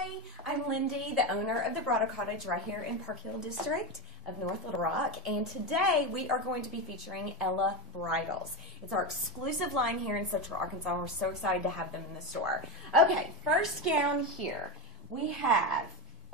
Hi, I'm Lindy, the owner of the Bridal Cottage right here in Park Hill District of North Little Rock. And today we are going to be featuring Ella Bridals. It's our exclusive line here in Central Arkansas. and We're so excited to have them in the store. Okay, first gown here. We have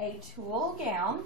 a tulle gown,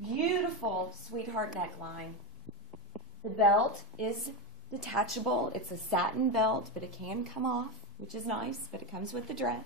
beautiful sweetheart neckline. The belt is detachable. It's a satin belt, but it can come off, which is nice, but it comes with the dress.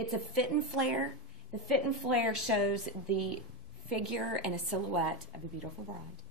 It's a fit and flare. The fit and flare shows the figure and a silhouette of a beautiful bride.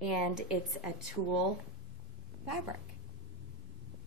And it's a tulle fabric.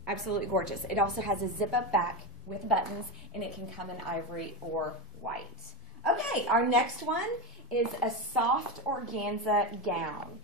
Absolutely gorgeous. It also has a zip up back with buttons and it can come in ivory or white. Okay, our next one is a soft organza gown.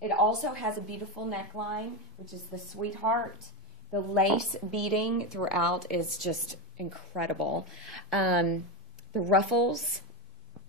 It also has a beautiful neckline, which is the sweetheart. The lace beading throughout is just incredible. Um, the ruffles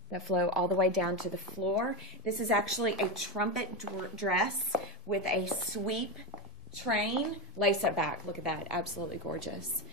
that flow all the way down to the floor. This is actually a trumpet dress with a sweep train. Lace up back. Look at that. Absolutely gorgeous.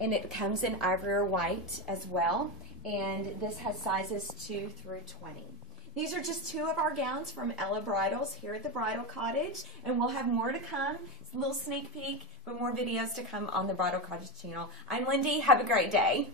And it comes in ivory or white as well. And this has sizes 2 through 20. These are just two of our gowns from Ella Bridals here at the Bridal Cottage, and we'll have more to come. It's a little sneak peek, but more videos to come on the Bridal Cottage channel. I'm Lindy. Have a great day.